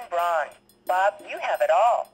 and bronze. Bob, you have it all.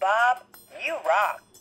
Bob, you rock.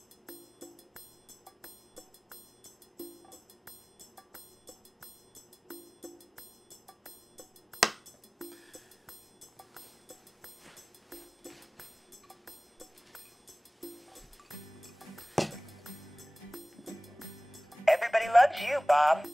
Everybody loves you, Bob.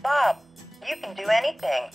Bob, you can do anything.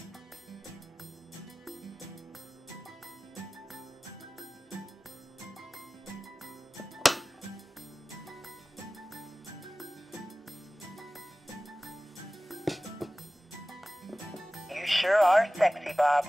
sure are sexy, Bob.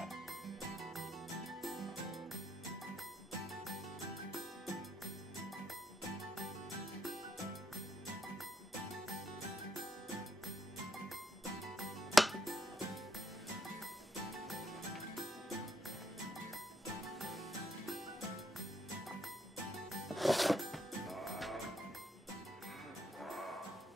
you